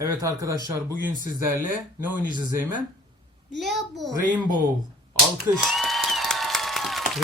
Evet arkadaşlar bugün sizlerle ne oynayacağız Eymen? Labo. Rainbow. Alkış.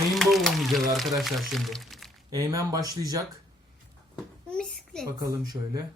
Rainbow oynayacağız arkadaşlar şimdi. Eymen başlayacak. Bisiklet. Bakalım şöyle.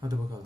Hadi bakalım.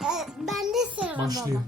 Ee, ben de sıra Başlıyor.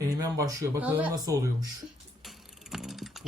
Eymen başlıyor. Bakalım Baba. nasıl oluyormuş.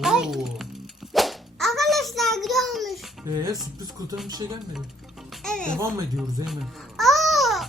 Ay. Oo. Arkadaşlar güzelmiş. Ee, sürpriz kurtaran bir şey gelmedi. Evet. Devam ediyoruz Eymen? Aa,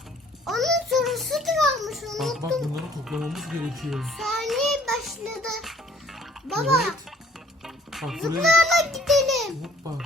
onun sorusu kalmış Bak bak unuttum. bunları toplamamız gerekiyor. Saniye başladı. Baba Evet. Bak zıplarla gidelim. Hoppa.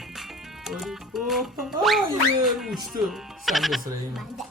Hoppa. Hayır uçtu. Sen de sıra Eymen. Ben de.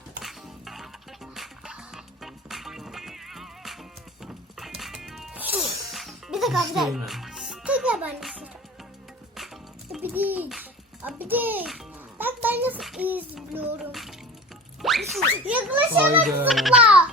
Bir dakika bir dakika. Tekrar ben de sıra. Abi değil. Abi değil. Bak ben nasıl iyi zıplıyorum. Yaklaşarak Hayda. zıpla.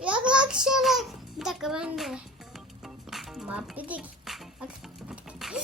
Yaklaşarak. Bir dakika ben de. Mabbedik. Bak.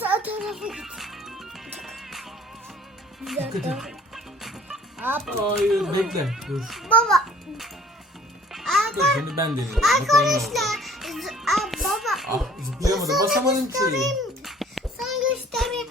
Sağ tarafa git. Hop. Hayır bekle. Dur. Baba. Dur Arka- şimdi ben deneyeyim. Bakalım ne olacak. Arkadaşlar. z- baba. Ah zıplayamadım. Basamadım ki. göstereyim. Sana göstereyim.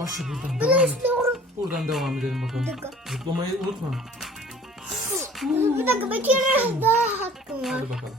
Başla buradan. Devam et. istiyorum. Buradan devam edelim Bir bakalım. dakika. Zıplamayı unutma. Bir dakika bir kere daha hakkım var. Hadi bakalım.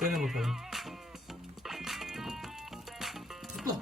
Dene bakalım. Zıpla.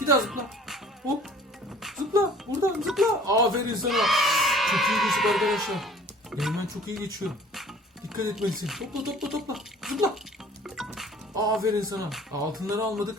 Bir daha zıpla. Hop. Zıpla. Buradan zıpla. Aferin sana. Çok iyi geçtik arkadaşlar. Eymen çok iyi geçiyor. Dikkat etmelisin. Topla topla topla. Zıpla. Aferin sana. Altınları almadık.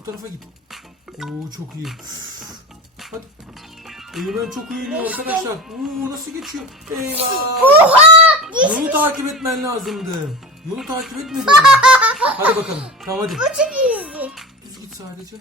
Bu tarafa git. Oo çok iyi. Hadi. Eymen çok iyi oynuyor arkadaşlar. Oo nasıl geçiyor? Eyvah. Oha! Yolu takip etmen lazımdı. Yolu takip etmedin. hadi bakalım. Tamam hadi. Bu çok easy. Düz git sadece.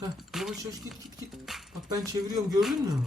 Heh, yavaş yavaş git git git. Bak ben çeviriyorum gördün mü?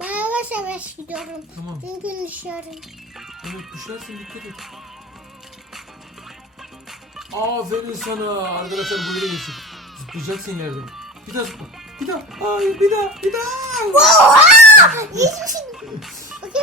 Ben yavaş yavaş gidiyorum. Tamam. Çünkü düşüyorum. Evet düşersin dikkat et. Aferin sana. Arkadaşlar böyle geçin. Zıplayacaksın yerden. Bir daha zıpla. Bir daha. Hayır bir daha. Bir daha.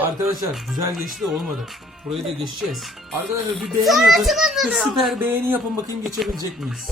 Arkadaşlar güzel geçti de olmadı. Burayı da geçeceğiz. Arkadaşlar bir beğeni yapın. Bir süper beğeni yapın bakayım geçebilecek miyiz?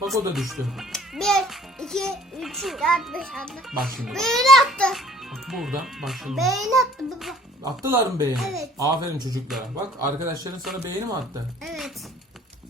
Bak o da düştü. Bir, iki, üç, dört, beş, altı. Bak şimdi. Beğeni attı. bak buradan bak şimdi. Beğeni attı baba. Attılar mı beğeni? Evet. Aferin çocuklara. Bak arkadaşların sana beğeni mi attı? Evet.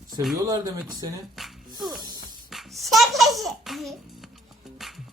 Seviyorlar demek ki seni. Şakası.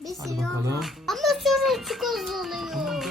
Bir Hadi sürü bakalım. ama- sonra azalıyor.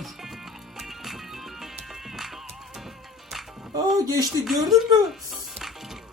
dur. Aa geçti gördün mü?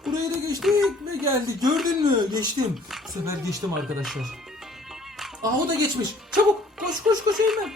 Burayı da geçtik ve geldi. Gördün mü? Geçtim. Bu sefer geçtim arkadaşlar. Aa o da geçmiş. Çabuk koş koş koş hemen.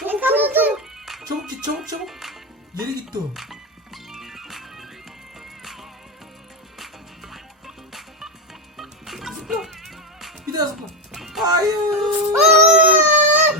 Çabuk çabuk çabuk. Çabuk git çabuk çabuk. Geri gitti o. Hayır. Aa,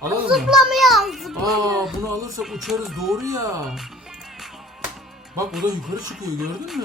Çok Alalım mı? Aa bunu alırsak uçarız doğru ya. Bak o da yukarı çıkıyor gördün mü?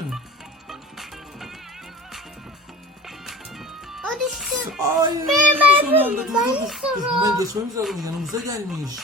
O düştü. Hayır. Ben- Son anda dur dur dur. Dur hemen geçmemiz lazım yanımıza gelmiş.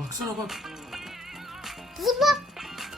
Baksana bak. Zıpla.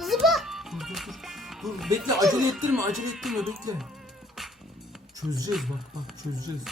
Zıpla. Dur dur dur. Dur bekle acele ettirme acele ettirme bekle. Çözeceğiz bak bak çözeceğiz.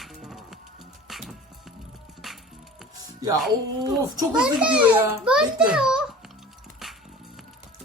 Ya of çok hızlı gidiyor ya. Bekle. o.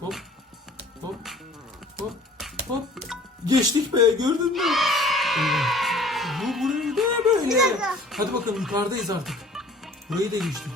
Hop hop hop hop. Geçtik be gördün mü? Bu burayı Bir böyle? dakika. Hadi bakalım yukarıdayız artık. Burayı da geçtik.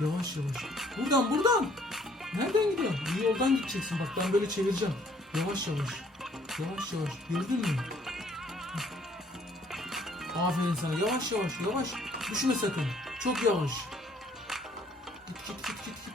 Yavaş yavaş. Buradan buradan. Nereden gidiyorsun? Bir yoldan gideceksin. Bak ben böyle çevireceğim. Yavaş yavaş. Yavaş yavaş. Gördün mü? Aferin sana. Yavaş yavaş. Yavaş. Düşme sakın. Çok yavaş. Git git git git. git.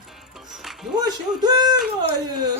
Yavaş yavaş. Dön. Hayır.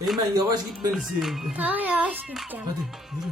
Eymen yavaş gitmelisin. Tamam yavaş gideceğim. Hadi yürü.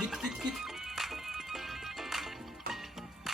Git git git.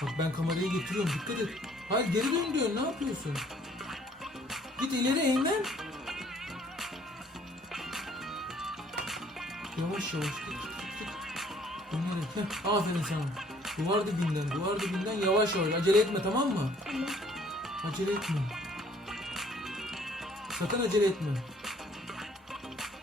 Bak ben kamerayı getiriyorum dikkat et. Hayır geri dön diyor ne yapıyorsun? Git ileri Eymen. Yavaş yavaş git. Heh, aferin sana. Duvar dibinden, duvar dibinden yavaş yavaş. Acele etme tamam mı? Tamam. Acele etme. Sakın acele etme.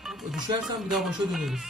Bak, Düşersen bir daha başa döneriz.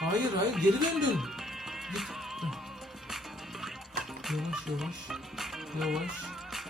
Hayır hayır geri döndün. Git. Yavaş yavaş. Yavaş.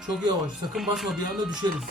Çok yavaş. Sakın basma bir anda düşeriz.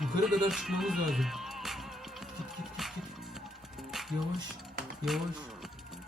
Yukarı kadar çıkmamız lazım. Git git git git. Yavaş. Yavaş.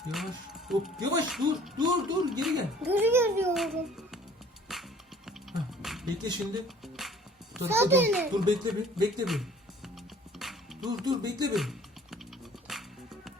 Yavaş. Hop, yavaş dur dur dur geri gel. Gözü görüyorum. Heh, Bekle şimdi. Dur, dur, dönün. dur bekle bir. Bekle bir. Dur dur bekle bir.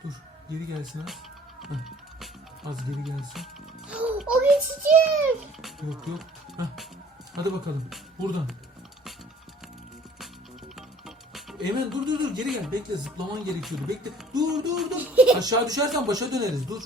Dur geri gelsin az. Heh, Az geri gelsin. O geçecek. Yok yok. Heh. Hadi bakalım. Buradan. Eymen dur dur dur geri gel. Bekle zıplaman gerekiyordu. Bekle. Dur dur dur. Aşağı düşersen başa döneriz. Dur.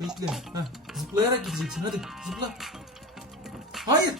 Bekle. Heh. Zıplayarak gideceksin. Hadi zıpla. Hayır.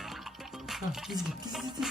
Heh, düz git. Düz düz düz.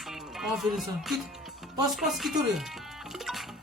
Aferin sana. Git. Bas bas git oraya.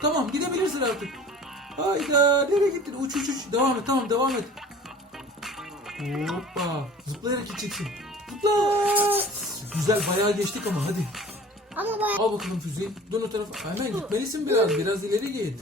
Tamam gidebilirsin artık. Hayda nereye gittin? Uç uç uç. Devam et tamam devam et. Hoppa. Zıplayarak gideceksin. Zıpla. Güzel bayağı geçtik ama hadi. Ama bayağı Al bakalım füzeyi. Dön o tarafa. Hemen gitmelisin biraz. Biraz ileri git.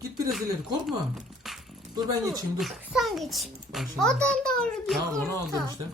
Git biraz ileri. Korkma. Dur ben geçeyim dur. sen geç. Bak şimdi. Oradan doğru bir Tamam onu aldım işte.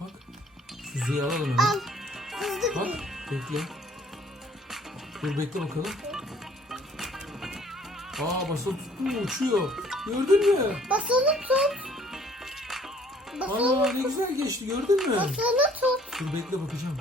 Bak. Füzeyi alalım hemen. Al. Hızlı Bak. gidiyor. Bekle. Dur bekle bakalım. Aa basılı tuttu mu? Uçuyor. Gördün mü? Basılı tut. Basılı, Aa ne güzel geçti. Gördün mü? basılı tut. Dur bekle bakacağım.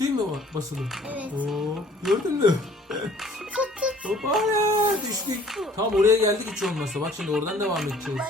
Tutayım mı bak basılı? Evet. Oo, gördün mü? Tut tut. Hop aya düştük. Tam oraya geldik hiç olmazsa. Bak şimdi oradan devam edeceğiz.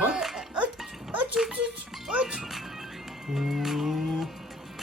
Bak. Uç uç uç. uç.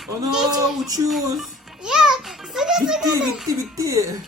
Oo. Ana uçuyoruz. Ya sıkı sıkı. Bitti bitti bitti.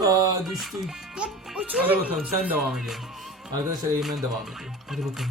Aa düştük. Ya Hadi uçuyorum. bakalım sen devam ediyor. Arkadaşlar Eymen devam ediyor. Hadi bakalım.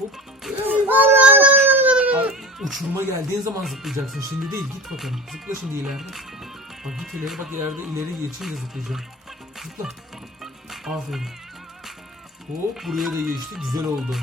Hop. Ay, uçuruma geldiğin zaman zıplayacaksın. Şimdi değil. Git bakalım. Zıpla şimdi ileride. Bak git ileri bak ileride ileri geçince zıplayacağım. Zıpla. Aferin. Hop buraya da geçti. Güzel oldu.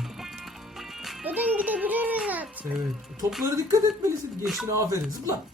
Buradan gidebiliriz artık. Evet. Toplara dikkat etmelisin. Geçtin aferin. Zıpla.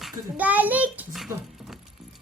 Dikkat et. Geldik. Zıpla.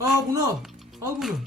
Aa bunu al. Al bunu.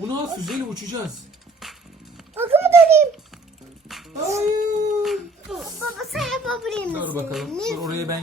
Bunu al füzeyle uçacağız.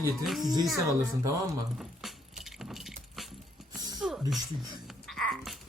Ben getireyim. Füzeyi sen alırsın tamam mı? Düştük.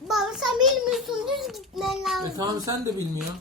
Baba sen bilmiyorsun düz gitmen lazım. E tamam sen de bilmiyorsun.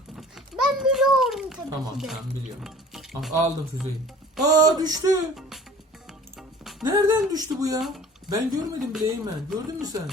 Ben biliyorum tabii Tamam ki de. sen biliyorum. Al, aldım füzeyi. Aa düştü. Nereden düştü bu ya? Ben görmedim bile Eymen. Gördün mü sen?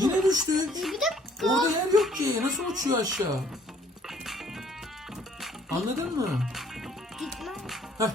Yine düştü. Bir dakika. Orada yer yok ki. Nasıl uçuyor aşağı? Anladın mı? Heh.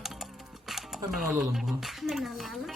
Hemen alalım bunu. Hemen alalım.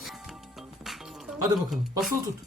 Hadi bakalım. Basılı tut.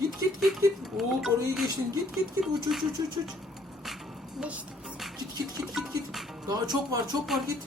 Git git git git. Oo orayı geçtin. Git git git. Uç uç uç uç uç. Git git git git git. Daha çok var çok var git.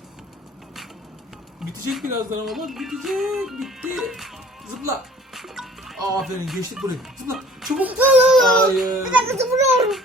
Bitecek birazdan ama bak bitecek. Bitti. Zıpla. Aferin geçtik burayı. Zıpla. Çabuk. Hayır. Bir dakika zıplıyorum.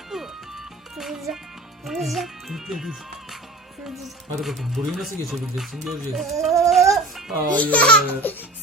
Zıplayacağım. Zıplayacağım. Bekle dur. Hadi bakalım burayı nasıl geçebileceksin göreceğiz. Hayır.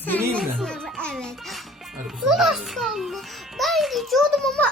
Deneyeyim mi? Evet. Hadi Son bakalım. aslanlı. Ben geçiyordum ama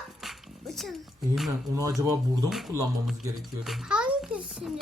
uçan. Eymen onu acaba burada mı kullanmamız gerekiyordu? Hangisini?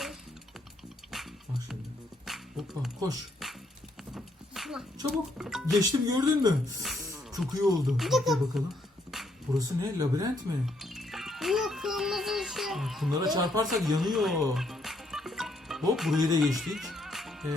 Bak şimdi. Hoppa koş. Çabuk. Geçtim gördün mü? Çok iyi oldu. Bekle bakalım. Burası ne? Labirent mi? Yok kırmızı ışık. Bunlara çarparsak yanıyor. Hop burayı da geçtik. Ee,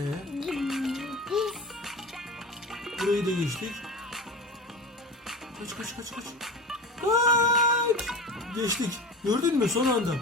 burayı da geçtik. Kaç kaç kaç kaç. Kaç. Geçtik. Gördün mü son anda?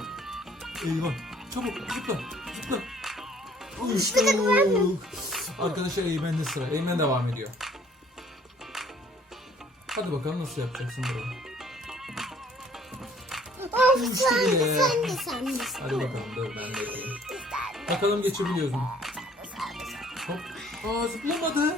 Eyvah. Çabuk zıpla zıpla. Uçtuk. Arkadaşlar Eymen'de sıra. Eymen devam ediyor. Hadi bakalım nasıl yapacaksın burayı. Of sen de sen de sen de. Hadi bakalım dur ben de yapayım. Bakalım geçebiliyoruz mu? Hop. Aa zıplamadı.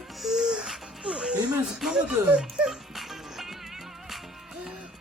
Eymen zıplamadı.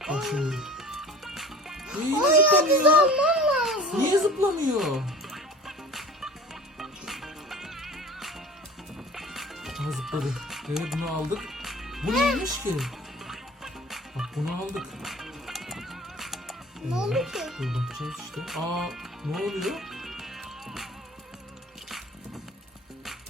Bak şimdi. Yine Ay zıplamıyor? almam lazım. Niye zıplamıyor? Aa zıpladı. Evet bunu aldık. Bu neymiş ki? Bak bunu aldık. Ne oldu ki? Dur bakacağız işte. Aa ne oluyor?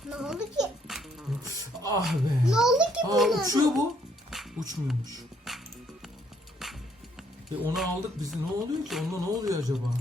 Ne oldu ki? Ah be. Ne oldu ki Aa buna? uçuyor bu. Uçmuyormuş. E onu aldık biz. Ne oluyor ki? Onunla ne oluyor acaba?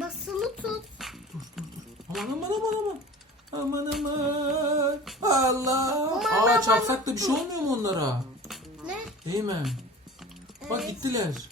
Basılı tut. Dur dur dur. Aman aman aman aman. Aman aman. Allah. Aman, Aa çarpsak da bir şey olmuyor mu onlara? Ne? Eymen. Bak Evet. gittiler.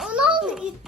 Onu aldı gitti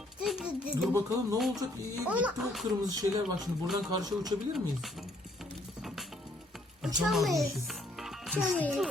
dedim. Dur bakalım ne olacak? İyi Ona- gitti o kırmızı şeyler. Bak şimdi buradan karşıya uçabilir miyiz? Uçamayız. Uçamayız.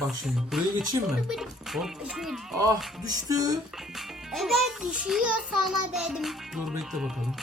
Bak şimdi buraya geçeyim mi? Hop. Ah düştü. Evet düşüyor sana dedim. Dur bekle bakalım.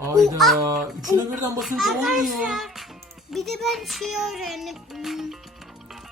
Ayda. Üçüne birden basınca olmuyor. Arkadaşlar bir de ben şey öğrendim. Hmm,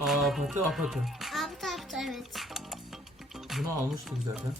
Apatı apatı. Abi tarafta evet. Bunu almıştık zaten.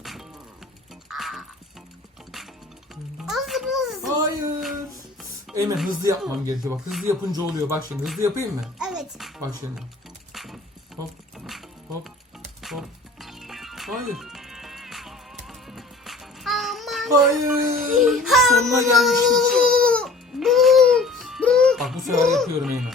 Azı buzlu. Hayır. Eymen hızlı yapmam gerekiyor. Bak hızlı yapınca oluyor. Bak şimdi hızlı yapayım mı? Evet. Bak şimdi. Hop. Hop. Hop. Hayır. Aman. Hayır. Sonuna gelmiştik. Bu, bu, bu. Bak bu sefer yapıyorum Eymen.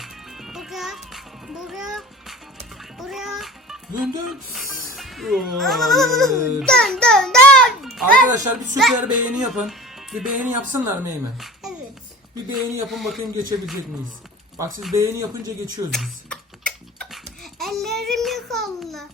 Buraya, buraya, buraya. Dön dön. Dön, dön. Arkadaşlar bir süper beğeni yapın. Bir beğeni yapsınlar mı Eymen? Evet. Bir beğeni yapın bakayım geçebilecek miyiz? Bak siz beğeni yapınca geçiyoruz biz. Ellerim yıkanlı.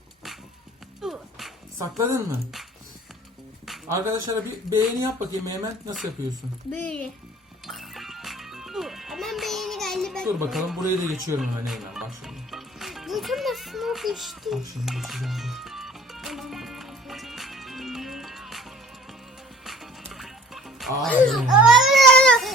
Sakladın mı? Arkadaşlara bir beğeni yap bakayım Eymen. Nasıl yapıyorsun? Böyle. Hemen beğeni geldi ben. Dur bakalım burayı da geçiyorum hemen Eymen. Bak şimdi. Geçemezsin o geçti. Bak şimdi geçeceğim. dur.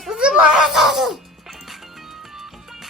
Zıplamasın.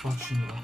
bak şimdi bak.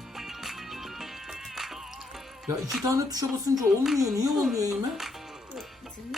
Ya iki tane tuşa basınca olmuyor. Niye olmuyor Eymen?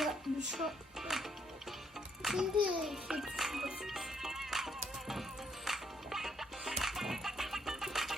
Ya bir şey. Şimdi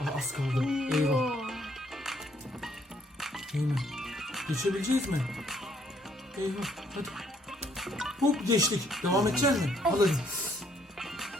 Aa, az kaldı. Eyvah. Eymen. Geçebileceğiz mi? Eyvah. Hadi. Hop geçtik. Devam edecek mi? Al hadi.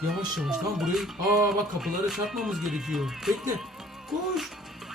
Yavaş yavaş tamam burayı. Aa bak kapılara çarpmamız gerekiyor. Bekle. Koş.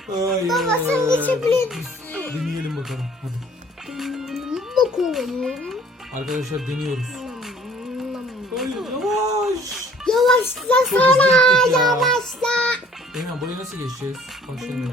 Hayır. Baba sen geçebilir misin? Deneyelim bakalım. Hadi. Bakalım. Arkadaşlar deniyoruz. Hayır yavaş. Yavaşla Çok sana hızlı gittik ya. yavaşla. Eymen burayı nasıl geçeceğiz? Başlayalım.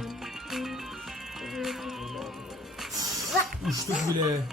Uçtuk bile.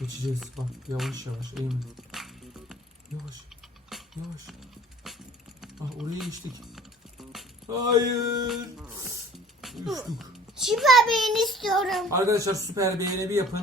Geçeceğiz bak yavaş yavaş Eymen. Yavaş. Yavaş. Ah oraya geçtik. Hayır. Uçtuk. Süper beğeni istiyorum. Arkadaşlar süper beğeni bir yapın.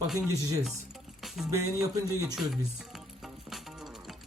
Bakın geçeceğiz. Siz beğeni yapınca geçiyoruz biz.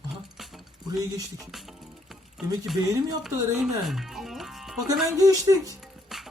Aha burayı geçtik. Demek ki beğeni mi yaptılar Eymen? Evet. Bak hemen geçtik.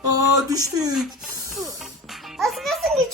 Aa düştük.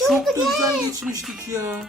Çok da güzel geçmiştik ya.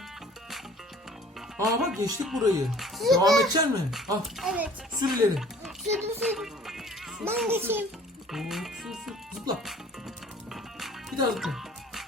Aa bak geçtik burayı. Devam edecek mi? Ah Evet. sür ileri. Sürdüm sürdüm. Ben geçeyim. Hop sür sür. Zıpla. Bir daha zıpla.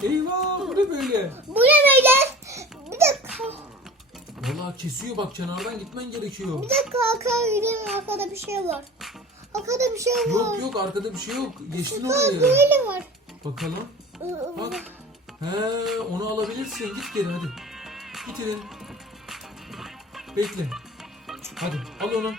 Eyvah bu ne böyle? Bu ne böyle? Bir dakika. Vallahi kesiyor bak kenardan gitmen gerekiyor. Bir dakika arkaya gidelim. Arkada bir şey var. Arkada bir şey var. Yok yok arkada bir şey yok. Geçtin orayı. böyle var. Bakalım. Iı, Bak. He onu alabilirsin. Git geri hadi. Git ileri. Bekle. Hadi al onu.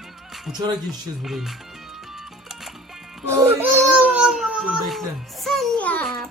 Uçarak geçeceğiz burayı. Hayır. Dur bekle. Sen yap.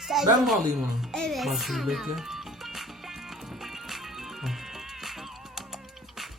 Sen Ben yap. mi alayım onu? Evet, Bak şimdi sen bekle.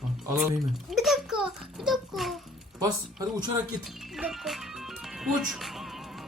Bak, alayım mı? Bir dakika. Bir dakika. Bas. Hadi uçarak git. Bir dakika. Uç.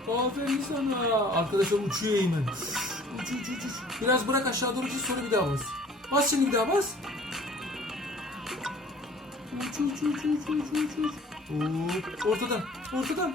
Aferin sana. Arkadaşlar uçuyor Eymen. Uç uç uç uç. Biraz bırak aşağı doğru çiz sonra bir daha bas. Bas şimdi bir daha bas. Uç uç uç uç uç uç uç. Hop, Ortadan, ortadan.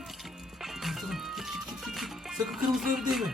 Ortadan. Git git git git. git. Sakın kırmızıları değme.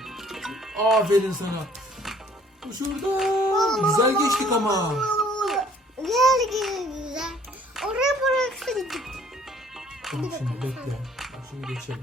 Aferin sana. Bu Şurada. Güzel geçtik ama. Güzel güzel güzel. Oraya bıraksaydık. Bak şimdi bekle. Şimdi geçelim.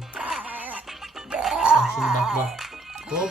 Bak şimdi bak bak. Hop.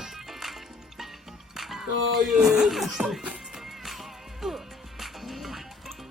Hayır.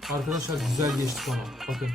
Arkadaşlar güzel geçtik ama. Bakın.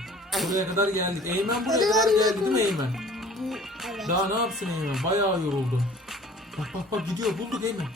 Buraya kadar geldik. Eymen buraya kadar geldi değil mi Eymen? Evet. Daha ne yapsın Eymen? Bayağı yoruldu. Bak bak bak gidiyor. Bulduk Eymen.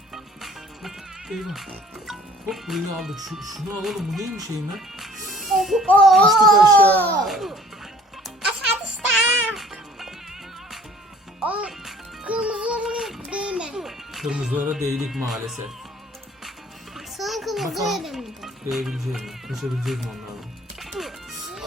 Eymen. Hop burayı aldık. Şu, şunu alalım. Bu neymiş Eymen? Düştük aşağı. Aşağı düştüm. O kırmızı değil mi? Kırmızılara değdik maalesef. Sana kırmızı Bakalım. dedim. Değebileceğiz mi? Kaçabileceğiz mi onlarla?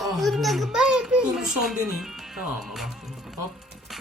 Ah, Dur be. dakika ben Dur yapayım. bir son deneyeyim. Tamam mı? Bak.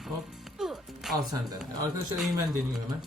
Hop hop. Al sen de. Arkadaşlar Eymen deniyor hemen.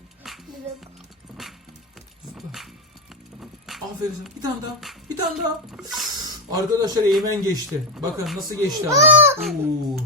Aferin sana. Bir tane daha. Bir tane daha. Arkadaşlar Eymen geçti. Bakın nasıl geçti ama. Oo.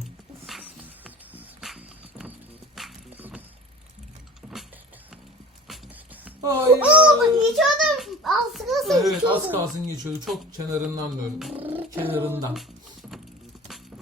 Hayır. Oo geçiyordum. Az kalsın Evet geçiyordum. az kalsın geçiyordu. Çok kenarından döndü. Kenarından.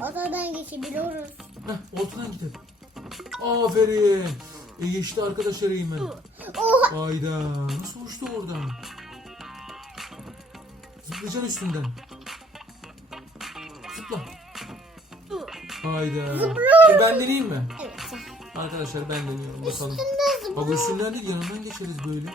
Oradan geçebiliyoruz. Heh, ortadan gidelim. Aferin. E geçti arkadaşlar. Oha. Hayda. Nasıl uçtu oradan? Zıplayacaksın üstünden. Zıpla. Hayda. E ben deneyeyim mi? Evet. Arkadaşlar ben deniyorum bakalım. Bak zıplıyor. üstünden değil yanından geçeriz böyle.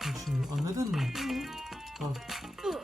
Bak şimdi anladın mı? Bak.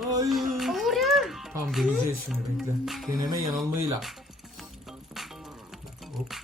Hayır. Vuruyor. Tamam deneyeceğiz şimdi bekle. Deneme yanılmayla. Hop.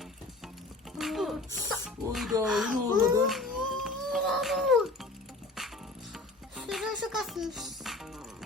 Oyda yine olmadı. Süre çok azmış.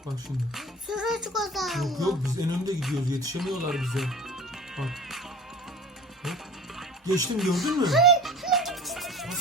Bak şimdi. Süre çok azalmış. Yok yok biz en önde gidiyoruz. Yetişemiyorlar bize. Bak. Hop. Geçtim gördün mü? Bas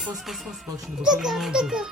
bas bas bas. Bak şimdi bakalım ne olacak.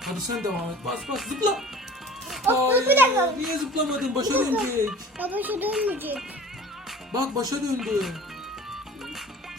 Hadi sen devam et. Bas bas zıpla. Bak, bir dakika. Hayır. Niye zıplamadın? Başa dönecek. Baba şu dönmeyecek. Bak başa döndü.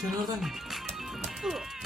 Kenardan git.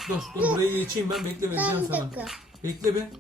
Dur dur buraya geçeyim ben bekle vereceğim sana. dakika. Bekle be.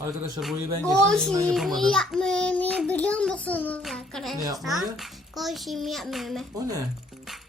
Arkadaşlar burayı ben Gol geçtim ben şimi yapamadım. yapmayı biliyor musunuz arkadaşlar? Ne yapmayı? Gol şimi yapmayı. O ne?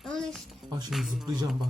Onu işte. Bak şimdi zıplayacağım bak.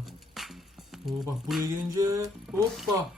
Oo bak buraya gelince hoppa.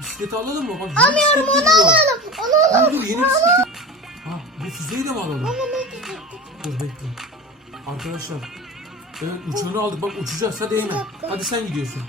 Bisikleti alalım mı? Bak bisiklet Onu alalım. Onu alalım. Dur dur yeni bisiklet. Ha bu füzeyi de mi alalım? Onu ne diyecektik? Dur bekle. Arkadaşlar. Evet uçağını aldık bak uçacağız hadi Eymen. dakika. Hadi sen gidiyorsun.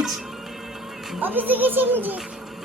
Uç. O bizi geçemeyecek.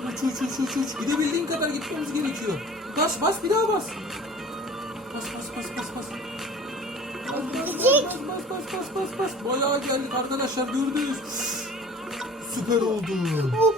Uç uç uç uç uç. Gidebildiğin kadar gitmemiz gerekiyor. Bas bas bir daha bas. Bas bas bas bas bas. Gidecek. Bas bas bas bas bas. Bayağı geldik arkadaşlar gördünüz. Süper oldu.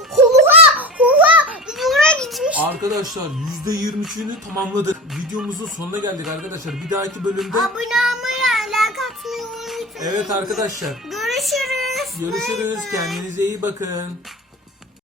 Huha! Huha! Biz oraya gitmiş. Arkadaşlar %23'ünü tamamladık. Videomuzun sonuna geldik arkadaşlar. Bir dahaki bölümde Abone olmayı, like atmayı unutmayın. Evet arkadaşlar. Görüşürüz. Görüşürüz. Kendinize iyi bakın.